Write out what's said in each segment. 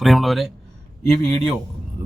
പ്രിയമുള്ളവരെ ഈ വീഡിയോ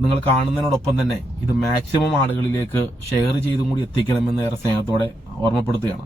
നിങ്ങൾ കാണുന്നതിനോടൊപ്പം തന്നെ ഇത് മാക്സിമം ആളുകളിലേക്ക് ഷെയർ ചെയ്തും കൂടി എത്തിക്കണമെന്ന് ഏറെ സ്നേഹത്തോടെ ഓർമ്മപ്പെടുത്തുകയാണ്.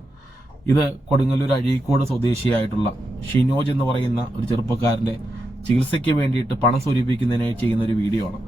ഇത് കൊടുങ്ങല്ലൂർ അഴീക്കോട് സ്വദേശിയായിട്ടുള്ള ഷിനോജ് എന്ന് പറയുന്ന ഒരു ചെറുപ്പക്കാരന്റെ ചികിത്സയ്ക്ക് വേണ്ടിയിട്ട് പണം സ്വരൂപിക്കുന്നതിനായി ചെയ്യുന്ന ഒരു വീഡിയോ ആണ്.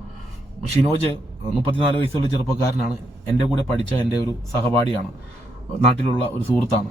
ഷിനോജ് മുപ്പത്തിനാല് വയസ്സുള്ള ചെറുപ്പക്കാരനാണ്. എന്റെ കൂടെ പഠിച്ച എന്റെ ഒരു സഹപാഠിയാണ്. നാട്ടിലുള്ള ഒരു സുഹൃത്താണ്.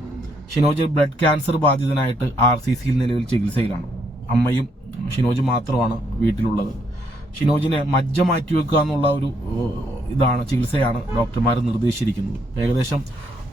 ഷിനോജ് ബ്ലഡ് ക്യാൻസർ ബാധിതനായിട്ട് ആർ സി സിയിൽ നിലവിൽ ചികിത്സയിലാണ്. അമ്മയും ഷിനോജ് മാത്രമാണ് വീട്ടിലുള്ളത്. ഷിനോജിനെ മജ്ജ മാറ്റിവെക്കുക എന്നുള്ള ഒരു ഇതാണ് ചികിത്സയാണ് ഡോക്ടർമാർ നിർദ്ദേശിച്ചിരിക്കുന്നത്. ഏകദേശം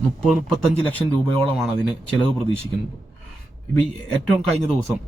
മുപ്പത് മുപ്പത്തഞ്ച് ലക്ഷം രൂപയോളമാണ് അതിന് ചെലവ് പ്രതീക്ഷിക്കുന്നത്. ഇപ്പം ഏറ്റവും കഴിഞ്ഞ ദിവസം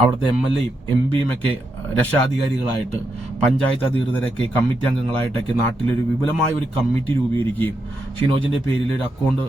അവിടുത്തെ എം എൽ എയും എം പിയും ഒക്കെ രക്ഷാധികാരികളായിട്ട് പഞ്ചായത്ത് അധികൃതരൊക്കെ കമ്മിറ്റി അംഗങ്ങളായിട്ടൊക്കെ നാട്ടിലൊരു വിപുലമായ ഒരു കമ്മിറ്റി രൂപീകരിക്കുകയും ഷിനോജിന്റെ പേരിൽ ഒരു അക്കൗണ്ട്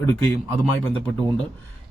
എടുക്കുകയും അതുമായി ബന്ധപ്പെട്ടുകൊണ്ട്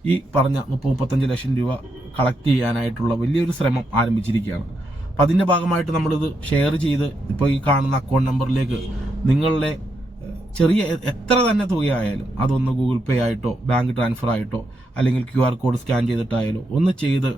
ഈ പറഞ്ഞ മുപ്പത് മുപ്പത്തഞ്ച് ലക്ഷം രൂപ കളക്ട് ചെയ്യാനായിട്ടുള്ള വലിയൊരു ശ്രമം ആരംഭിച്ചിരിക്കുകയാണ്. അപ്പം അതിന്റെ ഭാഗമായിട്ട് നമ്മളിത് ഷെയർ ചെയ്ത് ഇപ്പോൾ ഈ കാണുന്ന അക്കൗണ്ട് നമ്പറിലേക്ക് നിങ്ങളുടെ ചെറിയ എത്ര തന്നെ തുകയായാലും അതൊന്ന് ഗൂഗിൾ പേ ആയിട്ടോ ബാങ്ക് ട്രാൻസ്ഫർ ആയിട്ടോ അല്ലെങ്കിൽ ക്യു ആർ കോഡ് സ്കാൻ ചെയ്തിട്ടായാലോ ഒന്ന് ചെയ്ത്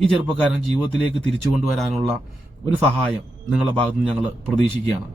ഈ ചെറുപ്പക്കാരൻ ജീവിതത്തിലേക്ക് തിരിച്ചു കൊണ്ടുവരാനുള്ള ഒരു സഹായം നിങ്ങളുടെ ഭാഗത്ത് നിന്ന് ഞങ്ങൾ പ്രതീക്ഷിക്കുകയാണ്.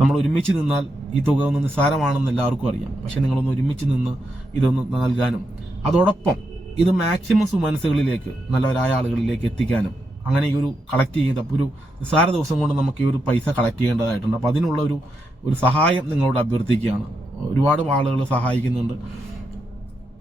നമ്മൾ ഒരുമിച്ച് നിന്നാൽ ഈ തുക ഒന്ന് നിസ്സാരമാണെന്ന് എല്ലാവർക്കും അറിയാം. പക്ഷെ നിങ്ങളൊന്ന് ഒരുമിച്ച് നിന്ന് ഇതൊന്ന് നൽകാനും അതോടൊപ്പം ഇത് മാക്സിമം സുമനസ്സുകളിലേക്ക് നല്ലവരായ ആളുകളിലേക്ക് എത്തിക്കാനും അങ്ങനെ ഈ ഒരു കളക്ട് ചെയ്ത ഒരു നിസ്സാര ദിവസം കൊണ്ട് നമുക്ക് ഈ ഒരു പൈസ കളക്ട് ചെയ്യേണ്ടതായിട്ടുണ്ട്. അപ്പോൾ അതിനുള്ള ഒരു ഒരു സഹായം നിങ്ങളോട് അഭ്യർത്ഥിക്കുകയാണ്. ഒരുപാട് ആളുകൾ സഹായിക്കുന്നുണ്ട്.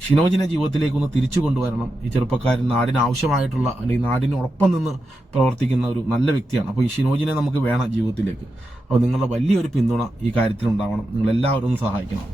ഷിനോജിനെ ജീവിതത്തിലേക്ക് ഒന്ന് തിരിച്ചു കൊണ്ടുവരണം. ഈ ചെറുപ്പക്കാരൻ നാടിന് ആവശ്യമായിട്ടുള്ള അല്ലെങ്കിൽ നാടിനോടൊപ്പം നിന്ന് പ്രവർത്തിക്കുന്ന ഒരു നല്ല വ്യക്തിയാണ്. അപ്പോൾ ഈ ഷിനോജിനെ നമുക്ക് വേണം ജീവിതത്തിലേക്ക്. അപ്പോൾ നിങ്ങളുടെ വലിയൊരു പിന്തുണ ഈ കാര്യത്തിൽ നിങ്ങളെല്ലാവരും ഒന്ന് സഹായിക്കണം.